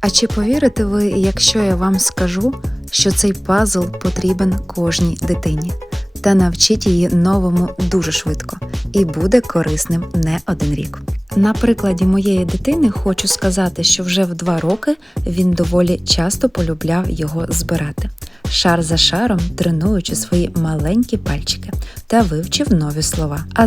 А чи повірите ви, якщо я вам скажу, що цей пазл потрібен кожній дитині? Та навчіть її новому дуже швидко і буде корисним не один рік. На прикладі моєї дитини хочу сказати, що вже в два роки він доволі часто полюбляв його збирати, шар за шаром тренуючи свої маленькі пальчики та вивчив нові слова. А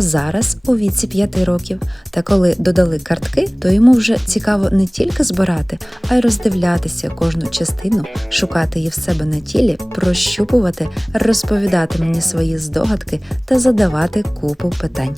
зараз у віці 5 років, та коли додали картки, то йому вже цікаво не тільки збирати, а й роздивлятися кожну частину, шукати її в себе на тілі, прощупувати, розповідати мені свої здогадки та задавати купу питань.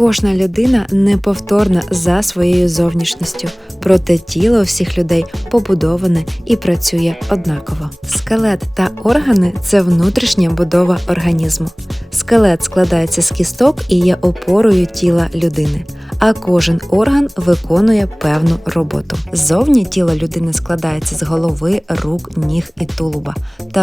Кожна людина неповторна за своєю зовнішністю, проте тіло всіх людей побудоване і працює однаково. Скелет та органи це внутрішня будова організму. Скелет складається з кісток і є опорою тіла людини, а кожен орган виконує певну роботу. Ззовні тіло людини складається з голови, рук, ніг і тулуба та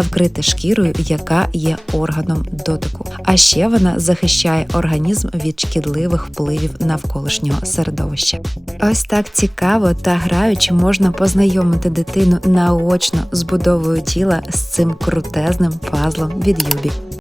вкрите шкірою, яка є органом дотику. А ще вона захищає організм від шкідливих впливів навколишнього середовища. Ось так цікаво та граючи можна познайомити дитину наочно з будовою тіла з цим крутезним пазлом від Юбі.